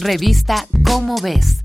Revista Cómo ves.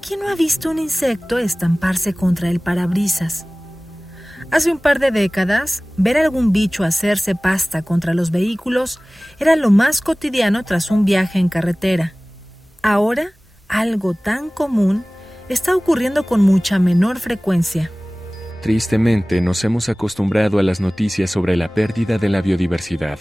¿Quién no ha visto un insecto estamparse contra el parabrisas? Hace un par de décadas, ver algún bicho hacerse pasta contra los vehículos era lo más cotidiano tras un viaje en carretera. Ahora, algo tan común está ocurriendo con mucha menor frecuencia. Tristemente nos hemos acostumbrado a las noticias sobre la pérdida de la biodiversidad.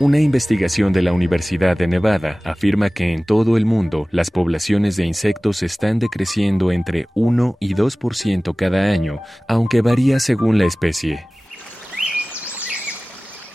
Una investigación de la Universidad de Nevada afirma que en todo el mundo las poblaciones de insectos están decreciendo entre 1 y 2% cada año, aunque varía según la especie.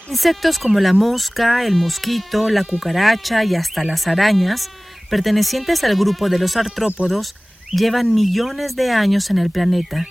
Insectos como la mosca, el mosquito, la cucaracha y hasta las arañas, pertenecientes al grupo de los artrópodos, llevan millones de años en el planeta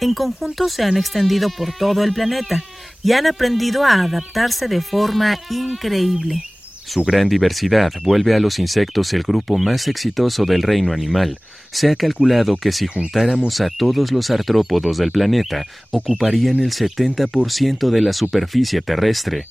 en conjunto se han extendido por todo el planeta y han aprendido a adaptarse de forma increíble. Su gran diversidad vuelve a los insectos el grupo más exitoso del reino animal. Se ha calculado que si juntáramos a todos los artrópodos del planeta, ocuparían el 70% de la superficie terrestre.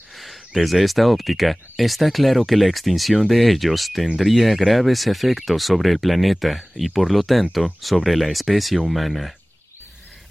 Desde esta óptica, está claro que la extinción de ellos tendría graves efectos sobre el planeta y por lo tanto sobre la especie humana.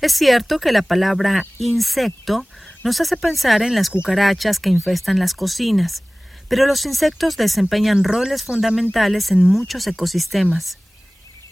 Es cierto que la palabra insecto nos hace pensar en las cucarachas que infestan las cocinas, pero los insectos desempeñan roles fundamentales en muchos ecosistemas.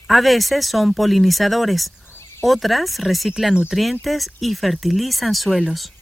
A veces son polinizadores, otras reciclan nutrientes y fertilizan suelos.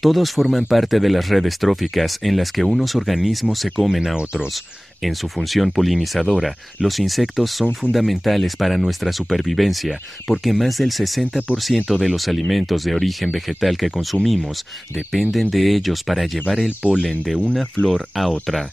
Todos forman parte de las redes tróficas en las que unos organismos se comen a otros. En su función polinizadora, los insectos son fundamentales para nuestra supervivencia porque más del 60% de los alimentos de origen vegetal que consumimos dependen de ellos para llevar el polen de una flor a otra.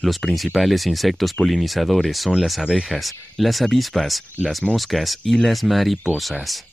Los principales insectos polinizadores son las abejas, las avispas, las moscas y las mariposas.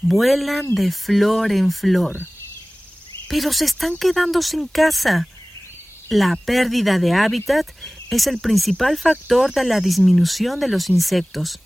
Vuelan de flor en flor pero se están quedando sin casa. La pérdida de hábitat es el principal factor de la disminución de los insectos.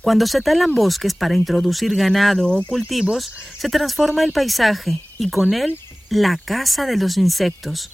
Cuando se talan bosques para introducir ganado o cultivos, se transforma el paisaje y con él la casa de los insectos.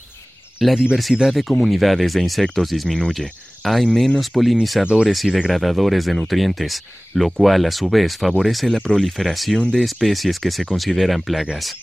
La diversidad de comunidades de insectos disminuye. Hay menos polinizadores y degradadores de nutrientes, lo cual a su vez favorece la proliferación de especies que se consideran plagas.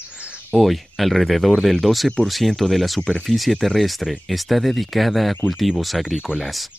Hoy, alrededor del 12% de la superficie terrestre está dedicada a cultivos agrícolas.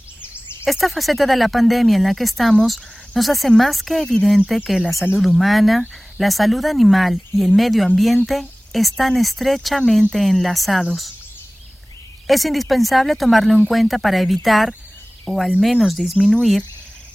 Esta faceta de la pandemia en la que estamos nos hace más que evidente que la salud humana, la salud animal y el medio ambiente están estrechamente enlazados. Es indispensable tomarlo en cuenta para evitar, o al menos disminuir,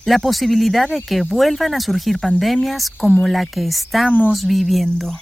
la posibilidad de que vuelvan a surgir pandemias como la que estamos viviendo.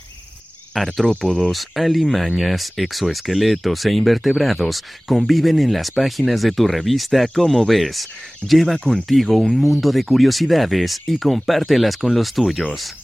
Artrópodos, alimañas, exoesqueletos e invertebrados conviven en las páginas de tu revista Como ves. Lleva contigo un mundo de curiosidades y compártelas con los tuyos.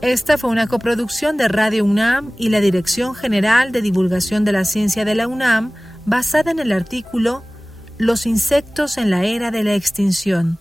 Esta fue una coproducción de Radio UNAM y la Dirección General de Divulgación de la Ciencia de la UNAM, basada en el artículo Los insectos en la era de la extinción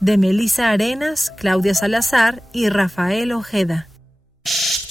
de Melisa Arenas, Claudia Salazar y Rafael Ojeda.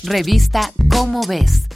Revista Cómo ves.